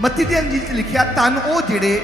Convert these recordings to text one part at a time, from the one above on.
ਮੱਤੀ ਦੀ ਅੰਜੀਲ 'ਚ ਲਿਖਿਆ ਤਨ ਉਹ ਜਿਹੜੇ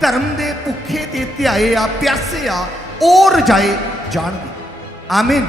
ਧਰਮ ਦੇ ਭੁੱਖੇ ਤੇ ਧਿਆਏ ਆ, ਪਿਆਸੇ ਆ, ਉਹ ਰਜਾਏ ਜਾਣਗੇ। ਆਮੀਨ।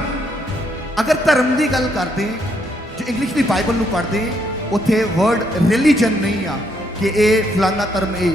ਅਗਰ ਧਰਮ ਦੀ ਗੱਲ ਕਰਦੇ, ਜੋ ਇੰਗਲਿਸ਼ ਦੀ ਬਾਈਬਲ ਨੂੰ ਪੜ੍ਹਦੇ, ਉੱਥੇ ਵਰਡ ਰਿਲੀਜਨ ਨਹੀਂ ਆ ਕਿ ਇਹ ਫਲਾਨਾ ਧਰਮ, ਇਹ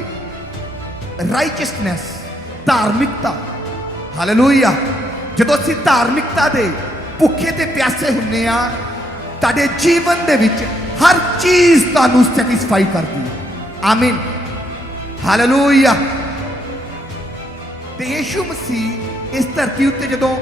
ਰਾਈਚਸਨੈਸ ਧਾਰਮਿਕਤਾ। ਹਾਲੇਲੂਇਆ ਜਦੋਂ ਅਸੀਂ ਧਾਰਮਿਕਤਾ ਦੇ ਭੁੱਖੇ ਤੇ ਪਿਆਸੇ ਹੁੰਨੇ ਆ, ਤੁਹਾਡੇ ਜੀਵਨ ਦੇ ਵਿੱਚ ਹਰ ਚੀਜ਼ ਤੁਹਾਨੂੰ ਸੈਟੀਸਫਾਈ ਕਰਦੀ ਹੈ। ਆਮੀਨ ਹਾਲੇਲੂਇਆ ਤੇ ਯੀਸ਼ੂ ਮਸੀਹ ਇਸ ਧਰਤੀ ਉੱਤੇ ਜਦੋਂ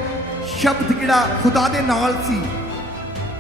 ਸ਼ਬਦ ਜਿਹੜਾ ਖੁਦਾ ਦੇ ਨਾਲ ਸੀ,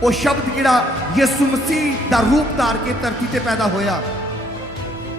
ਉਹ ਸ਼ਬਦ ਜਿਹੜਾ ਯਿਸੂ ਮਸੀਹ ਦਾ ਰੂਪ ਧਾਰ ਕੇ ਧਰਤੀ ਤੇ ਪੈਦਾ ਹੋਇਆ,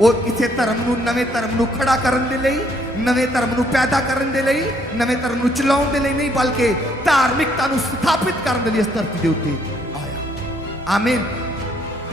ਉਹ ਕਿਸੇ ਧਰਮ ਨੂੰ, ਨਵੇਂ ਧਰਮ ਨੂੰ ਖੜਾ ਕਰਨ ਦੇ ਲਈ, ਨਵੇਂ ਧਰਮ ਨੂੰ ਪੈਦਾ ਕਰਨ ਦੇ ਲਈ, ਨਵੇਂ ਧਰਮ ਨੂੰ ਚਲਾਉਣ ਦੇ ਲਈ ਨਹੀਂ, ਬਲਕਿ ਧਾਰਮਿਕਤਾ ਨੂੰ ਸਥਾਪਿਤ ਕਰਨ ਦੇ ਲਈ ਇਸ ਧਰਤੀ ਦੇ ਉੱਤੇ ਆਇਆ। ਆਮੀਨ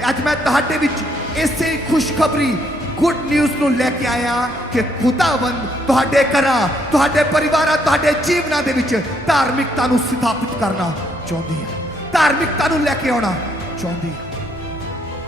ਅੱਜ ਮੈਂ ਤੁਹਾਡੇ ਵਿੱਚ ਇਸੇ ਖੁਸ਼ਖਬਰੀ ਗੁੱਡ ਨਿਊਜ਼ ਨੂੰ ਲੈ ਕੇ ਆਇਆ ਕਿ ਖੁਦਾਵੰਦ ਤੁਹਾਡੇ ਘਰਾਂ, ਤੁਹਾਡੇ ਪਰਿਵਾਰਾਂ, ਤੁਹਾਡੇ ਜੀਵਨਾਂ ਦੇ ਵਿੱਚ ਧਾਰਮਿਕਤਾ ਨੂੰ ਸਥਾਪਿਤ ਕਰਨਾ ਚਾਹੁੰਦੀ ਹੈ। ਧਾਰਮਿਕਤਾ ਨੂੰ ਲੈ ਕੇ ਆਉਣਾ ਚਾਹੁੰਦੀ ਹੈ।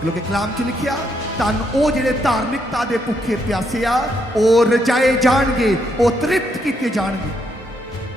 ਕਿਉਂਕਿ ਕਲਾਮ 'ਚ ਲਿਖਿਆ ਤਨ ਉਹ ਜਿਹੜੇ ਧਾਰਮਿਕਤਾ ਦੇ ਭੁੱਖੇ ਪਿਆਸੇ ਆ, ਉਹ ਰਜਾਏ ਜਾਣਗੇ, ਉਹ ਤ੍ਰਿਪਤ ਕੀਤੇ ਜਾਣਗੇ।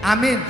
ਆਮੀਨ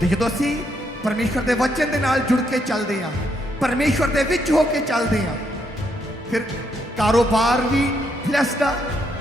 ਤੇ ਜਦੋਂ ਅਸੀਂ ਪਰਮੇਸ਼ਵਰ ਦੇ ਵਚਨ ਦੇ ਨਾਲ ਜੁੜ ਕੇ ਚੱਲਦੇ ਆ। ਪਰਮੇਸ਼ਵਰ ਦੇ ਵਿੱਚ ਹੋ ਕੇ ਚੱਲਦੇ ਆ। ਫਿਰ ਕਾਰੋਬਾਰ ਵੀ ਬਲੈਸਡ ਆ,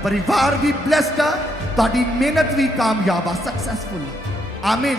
ਪਰਿਵਾਰ ਵੀ ਬਲੈਸਡ ਆ, ਤੁਹਾਡੀ ਮਿਹਨਤ ਵੀ ਕਾਮਯਾਬ ਆ ਸਕਸੈਸਫੁਲ ਆਮੀਨ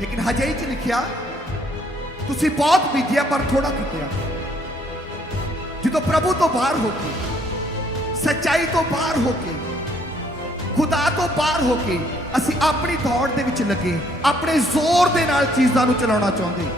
ਲੇਕਿਨ ਹਜੇ ਹੀ ਚ ਲਿਖਿਆ, ਤੁਸੀਂ ਬਹੁਤ ਬੀਜਿਆ ਪਰ ਥੋੜਾ ਕੀਤਿਆ ਜਦੋਂ ਪ੍ਰਭੂ ਤੋਂ ਬਾਹਰ ਹੋ ਕੇ, ਸੱਚਾਈ ਤੋਂ ਬਾਹਰ ਹੋ ਕੇ, ਖੁਦਾ ਤੋਂ ਬਾਹਰ ਹੋ ਕੇ ਅਸੀਂ ਆਪਣੀ ਦੌੜ ਦੇ ਵਿੱਚ ਲੱਗੇ, ਆਪਣੇ ਜ਼ੋਰ ਦੇ ਨਾਲ ਚੀਜ਼ਾਂ ਨੂੰ ਚਲਾਉਣਾ ਚਾਹੁੰਦੇ।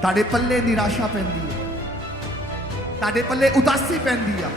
ਤੁਹਾਡੇ ਪੱਲੇ ਨਿਰਾਸ਼ਾ ਪੈਂਦੀ ਹੈ। ਤੁਹਾਡੇ ਪੱਲੇ ਉਦਾਸੀ ਪੈਂਦੀ ਆ।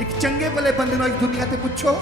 ਇੱਕ ਚੰਗੇ ਭਲੇ ਬੰਦੇ ਨੂੰ ਅੱਜ ਦੁਨੀਆ ਤੇ ਪੁੱਛੋ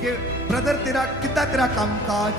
ਕਿ, ਬ੍ਰਦਰ, ਤੇਰਾ ਕਿੱਦਾਂ ਤੇਰਾ ਕੰਮਕਾਜ?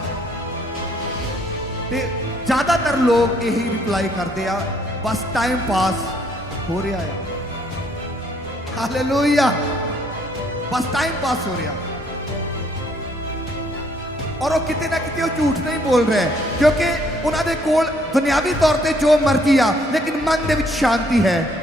ਤੇ ਜ਼ਿਆਦਾਤਰ ਲੋਕ ਇਹੀ ਰਿਪਲਾਈ ਕਰਦੇ ਆ, ਬਸ ਟਾਈਮ ਪਾਸ ਹੋ ਰਿਹਾ ਆ। ਹਾਲੇਲੂਇਆ ਬਸ ਟਾਈਮ ਪਾਸ ਹੋ ਰਿਹਾ। ਔਰ ਉਹ ਕਿਤੇ ਨਾ ਕਿਤੇ ਉਹ ਝੂਠ ਨਹੀਂ ਬੋਲ ਰਿਹਾ ਕਿਉਂਕਿ ਉਹਨਾਂ ਦੇ ਕੋਲ ਦੁਨਿਆਵੀ ਤੌਰ ਤੇ ਜੋ ਮਰਜ਼ੀ ਆ, ਲੇਕਿਨ ਮਨ ਦੇ ਵਿੱਚ ਸ਼ਾਂਤੀ ਹੈ।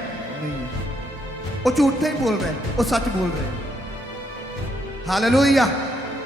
ਉਹ ਝੂਠ ਨਹੀਂ ਬੋਲ ਰਿਹਾ ਉਹ ਸੱਚ ਬੋਲ ਰਿਹਾ ਹਾਲੇਲੂਇਆ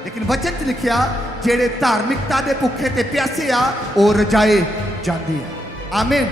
ਲੇਕਿਨ ਵਚਨ 'ਚ ਲਿਖਿਆ ਜਿਹੜੇ ਧਾਰਮਿਕਤਾ ਦੇ ਭੁੱਖੇ ਤੇ ਪਿਆਸੇ ਆ ਉਹ ਰਜਾਏ ਜਾਂਦੇ ਆ ਆਮੀਨ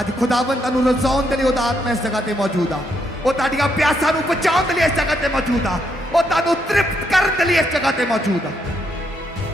ਅੱਜ ਖੁਦਾਵੰਦ ਤੁਹਾਨੂੰ ਰਜ਼ਾਉਣ ਦੇ ਲਈ ਉਹਦਾ ਆਤਮਾ ਇਸ ਜਗ੍ਹਾ ਤੇ ਮੌਜੂਦ ਆ ਉਹ ਤੁਹਾਡੀਆਂ ਪਿਆਸਾਂ ਨੂੰ ਬਚਾਉਣ ਦੇ ਲਈ ਇਸ ਜਗ੍ਹਾ ਤੇ ਮੌਜੂਦ ਆ ਉਹ ਤੁਹਾਨੂੰ ਤ੍ਰਿਪਤ ਕਰਨ ਦੇ ਲਈ ਇਸ ਜਗ੍ਹਾ ਤੇ ਮੌਜੂਦ ਆ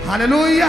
ਹਾਲੇਲੂਇਆ